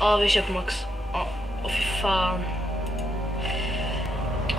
Ja, vi på Max. Ja, åh fy fan.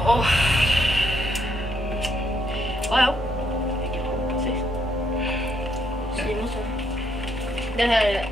Åh. Ja, ja. Sa. Det här är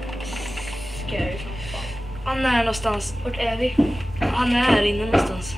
scary som fan. Han är någonstans. Vart är vi? Han är här inne någonstans.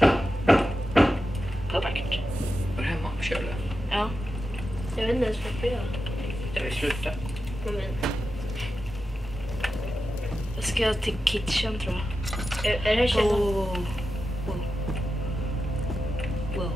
Perfekt. Var det hemma? Kör det. Ja. Jag vet inte ens vart vi är. Jag vill sluta. Men, ska till kitchen tror jag. är, är det här källaren? Oh. Wow. Wow.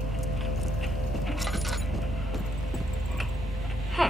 Huh.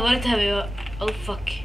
Var det inte här vi var? Oh fuck.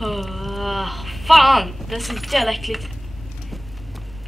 Ah, fan! Det är så jävla äckligt.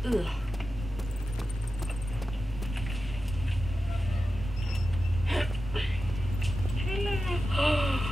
Uh.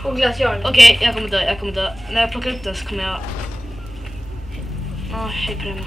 Och glaciären. Okej, jag kommer dö, jag kommer dö. När jag plockar upp den så kommer jag... Ah, hej Prema.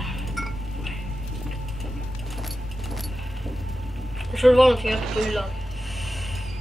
Jag tror det var någonting uppe på hyllan.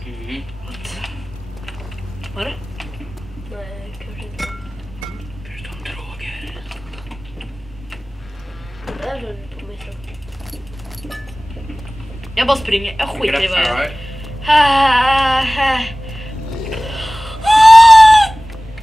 Mm. What? Var det? Nej, kanske inte. Förutom droger. Där höll du på mig så. Jag bara springer, jag skiter i vad jag gör.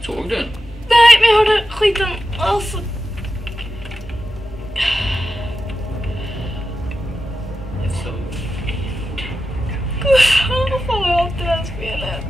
Såg du den? Nej, men jag hörde skiten. Alltså. Vad fan vad jag hatar det här spelet.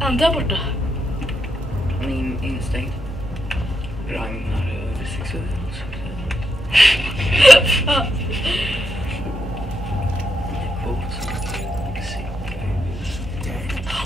Han där borta. Han är in, instängd. Ragnar är översexuell. Ja.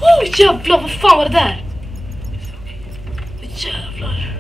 Oh jävlar, vad fan var det där? Jävlar.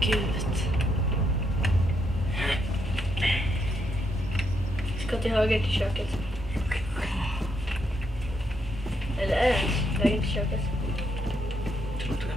Gud. Ska till höger till köket. Eller är det vägen till köket? Tror inte det.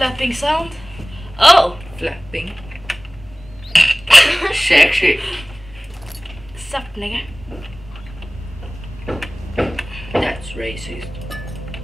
Flapping sound. Oh, Flapping. Sexy. Sappningar. That's racist.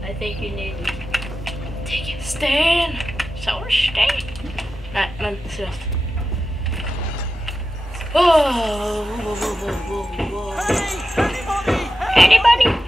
I think you need... To take a stand. Sour stand. Nej, men seriöst. Oh, whoa, whoa, whoa, whoa, whoa. Anybody help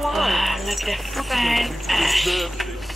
why? Ah, look at the fan. Ah, Deserve this.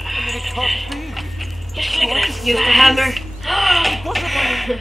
I mean, it can't be. just look at this. Use the hammer. What have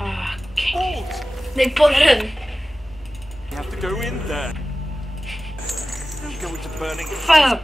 Ah, I okay. fault? Nej, bollen! You have to go in there. Don't go into burning. Fan.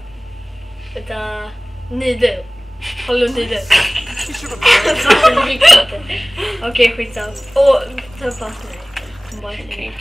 Vänta... Nide. Håller du nide? You should have Det gick inte. Okej, skitsamma. Åh, ta fast mig.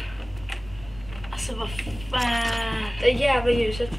Alltså vad fan. Det jävla ljuset.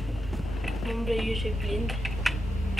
Man blir ju typ blind.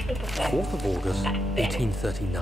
4th of August, 1839.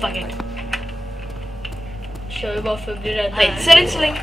Fuck it. Kör ju bara för att bli rädd. Nej, ser inte så länge.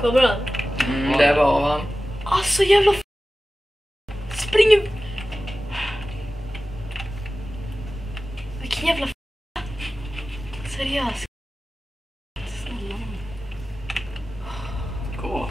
Kommer han? Mm, där var han. Alltså jävla f- Springer. Vilken jävla f- Seriöst. Gå.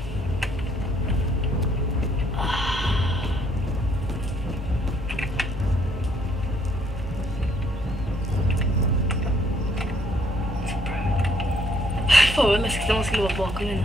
Fan vad läskigt om man skulle vara bakom henne.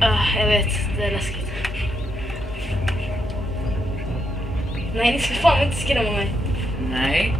Ah, jag vet, det är läskigt. Nej, ni ska fan inte skrämma mig. Nej.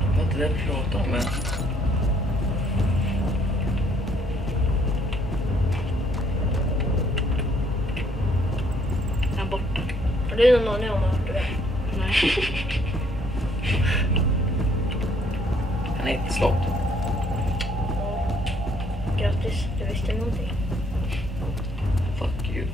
Det var inte det vi pratade om men. Han är borta. Har du någon aning om vart du är? Nej. Han är ett slott. Grattis, du visste någonting. Fuck you.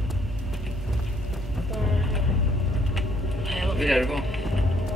Nej, är där du var.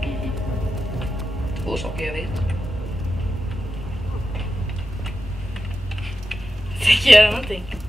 Mhm. Två saker jag vet. Fick jag göra någonting?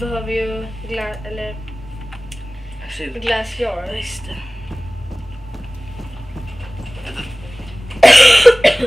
Behöver vi ju gla eller glass jar. Just det.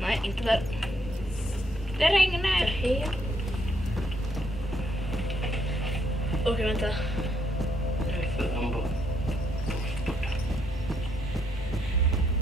Nej, inte där. Det regnar. Okej, vänta. han bara,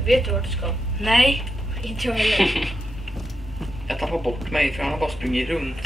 Vet du vart du ska? Nej, inte jag heller. jag tappar bort mig för han har bara sprungit runt.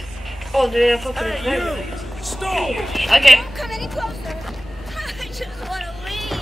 Åh, du har redan fått det Hey! Okej. Leave.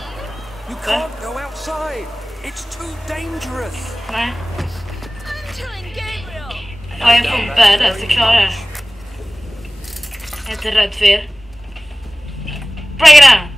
You can't go outside. It's too dangerous. Nej. I'm telling Gabriel. Ja, jag får badass. Jag klarar det. Jag är inte rädd för er. Bring it on!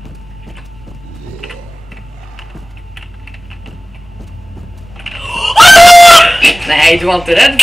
Nej, du var inte rädd?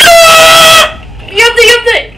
Göm dig, göm dig!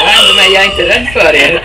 Vad hände mig? Jag är inte rädd för er.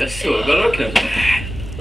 Jag såg du knäppte.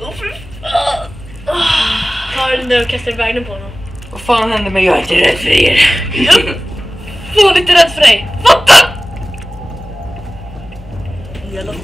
Åh, fy fan. Ta den där och kasta iväg den på honom. Vad fan hände mig? Jag är inte rädd för er. Jag var lite rädd för dig. Fatta! Jävlar.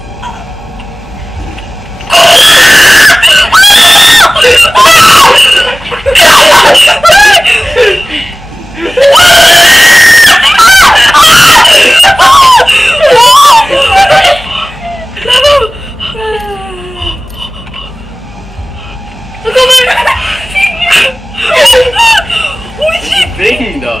Spring då!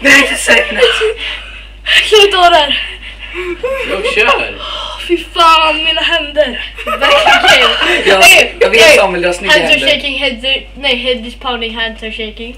Nej, inte säkert. Kan du ta där? Jag kör. Fy fan, mina händer. Verkligen. Jag, Okej, jag vet. Samuel, jag har snygga Hands are händer. shaking, heads are... Nej, head is pounding, hands are shaking.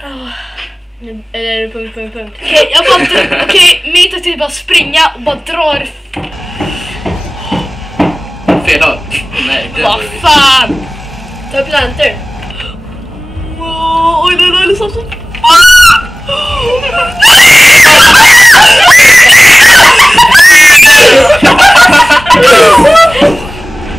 Eller punkt, punkt, punkt. Okej, jag bara... dr- Okej, min taktik är bara springa och bara drar... Fel håll. Nej, det Vad fan! Ta upp lantern. Oj, nej, liksom så...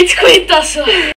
Jag orkar